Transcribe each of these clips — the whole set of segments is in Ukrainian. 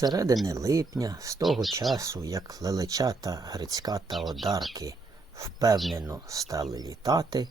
середини липня, з того часу, як лелечата Грицька та Одарки впевнено стали літати,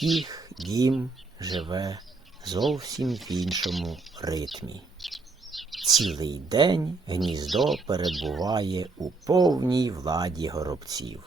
їх дім живе зовсім в іншому ритмі. Цілий день гніздо перебуває у повній владі горобців,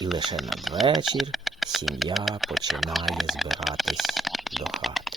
і лише надвечір сім'я починає збиратись до хати.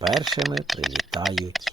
Першими прилітають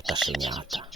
пташенята.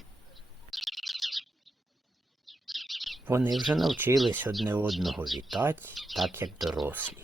Вони вже навчились одне одного вітати, так як дорослі.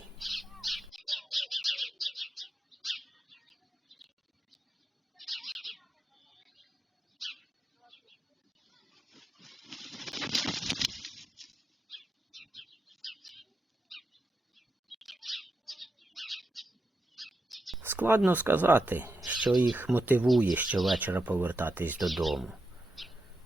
Складно сказати, що їх мотивує щовечора повертатись додому.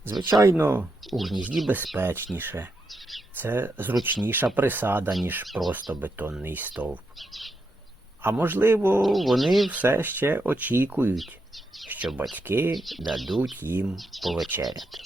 Звичайно, у гнізді безпечніше. Це зручніша присада, ніж просто бетонний стовп. А можливо, вони все ще очікують, що батьки дадуть їм повечеряти.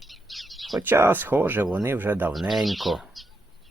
Хоча, схоже, вони вже давненько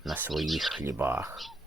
на своїх хлібах.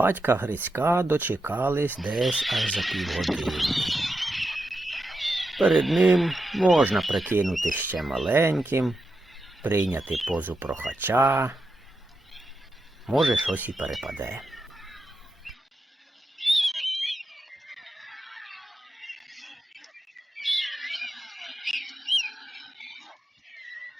Батька Грицька дочекались десь аж за півгодини. Перед ним можна прикинути ще маленьким, прийняти позу прохача, може щось і перепаде.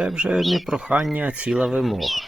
Це вже не прохання, а ціла вимога.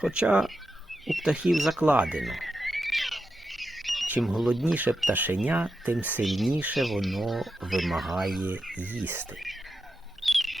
Хоча у птахів закладено. Чим голодніше пташеня, тим сильніше воно вимагає їсти.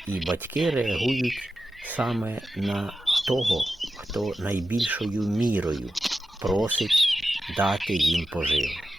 І батьки реагують саме на того, хто найбільшою мірою просить дати їм поживу.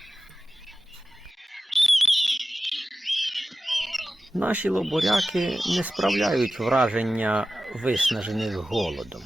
Наші лобуряки не справляють враження виснажених голодом.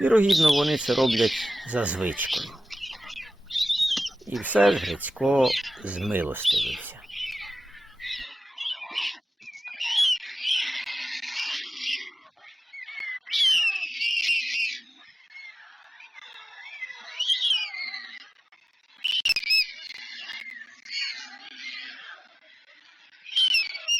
Вірогідно, вони це роблять за звичкою. І все ж Грицько змилостивився.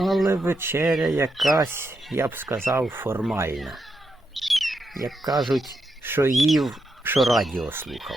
Але вечеря якась, я б сказав, формальна. Як кажуть, що їв, що радіо слухав.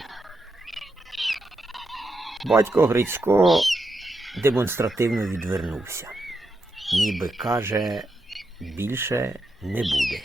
Батько Грицько демонстративно відвернувся. Ніби каже, більше не буде.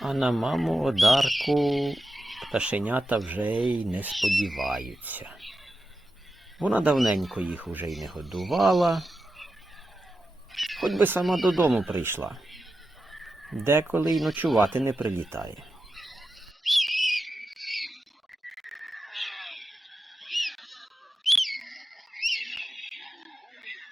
А на маму Одарку пташенята вже й не сподіваються. Вона давненько їх уже й не годувала, хоч би сама додому прийшла. Деколи й ночувати не прилітає.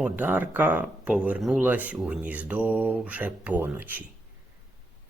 Одарка повернулась у гніздо вже поночі.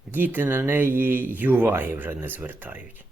Діти на неї й уваги вже не звертають.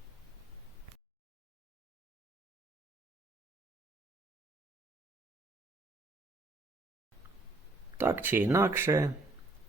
Так чи інакше,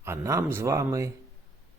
а нам з вами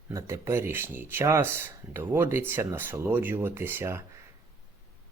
на теперішній час доводиться насолоджуватися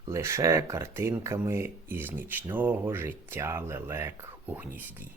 лише картинками із нічного життя лелек у гнізді.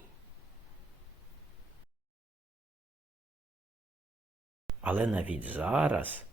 Але навіть зараз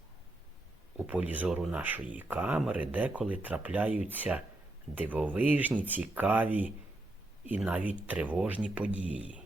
у полі зору нашої камери деколи трапляються дивовижні, цікаві і навіть тривожні події.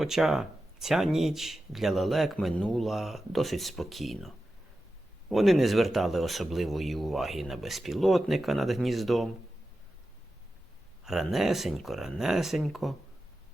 Хоча ця ніч для лелек минула досить спокійно. Вони не звертали особливої уваги на безпілотника над гніздом. Ранесенько, ранесенько,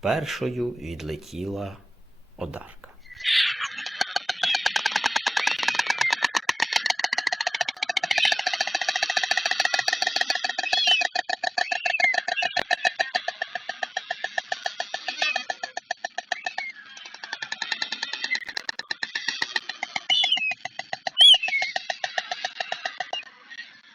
першою відлетіла одарка.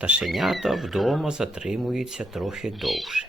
Пташенята вдома затримуються трохи довше.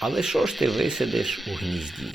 Але що ж ти висидиш у гнізді?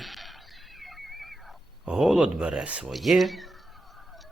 Голод бере своє,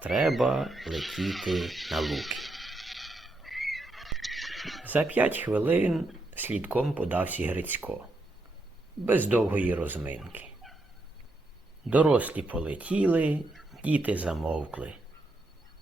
треба летіти на луки. За п'ять хвилин слідком подався Грицько, без довгої розминки. Дорослі полетіли, діти замовкли.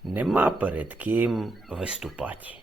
Нема перед ким виступати.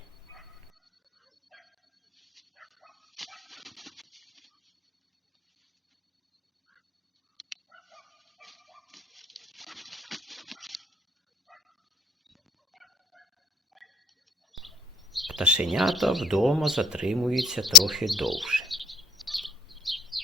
Пташенята вдома затримуються трохи довше.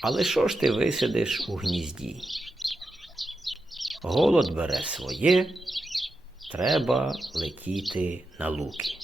Але що ж ти висидиш у гнізді? Голод бере своє, треба летіти на луки.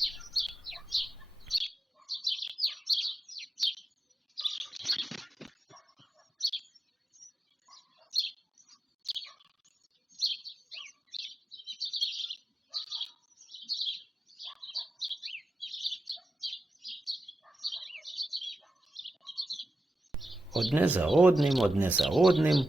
Одне за одним, одне за одним,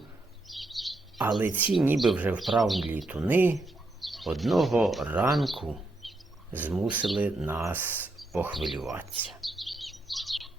але ці ніби вже вправні літуни одного ранку змусили нас похвилюватися.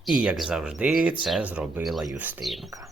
І, як завжди, це зробила Юстинка.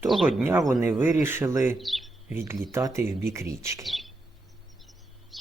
Того дня вони вирішили відлітати в бік річки.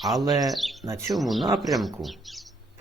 Але на цьому напрямку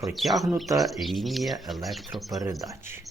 протягнута лінія електропередач.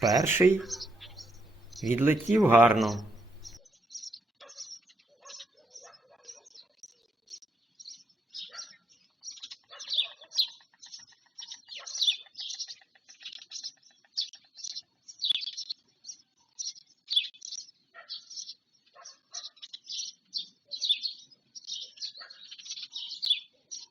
Перший відлетів гарно.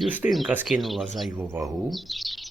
Юстинка скинула зайву вагу,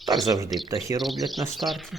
так завжди птахи роблять на старті,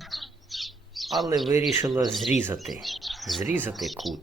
але вирішила зрізати, зрізати кут,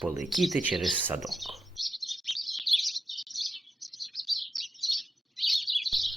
полетіти через садок.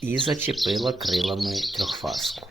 І зачепила крилами трьохфаску.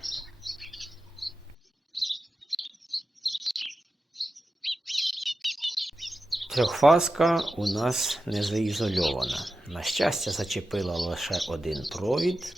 Трьохфаска у нас не заізольована. На щастя, зачепила лише один провід,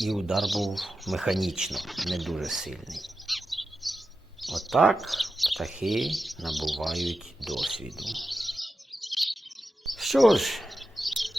і удар був механічно, не дуже сильний. Отак птахи набувають досвіду. Що ж,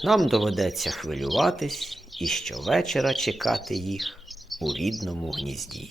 нам доведеться хвилюватись і щовечора чекати їх у рідному гнізді.